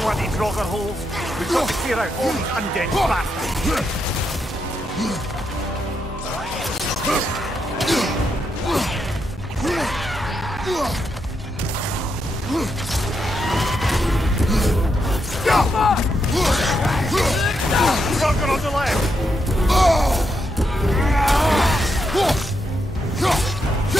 Bloody Draugr holes! We've got to clear out all these undead bastards! Draugr on the left!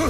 You're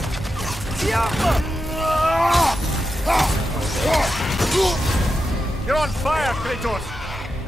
on fire, Kratos!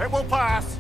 It will pass!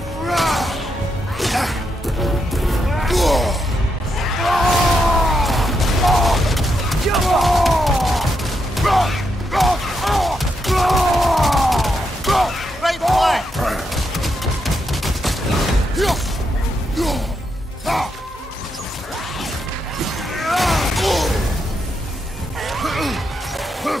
This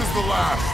is the last.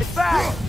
It's back!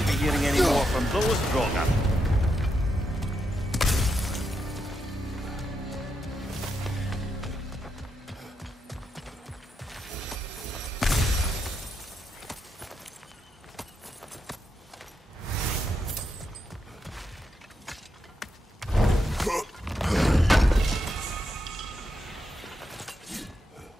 Won't be hearing any more from those Draugr.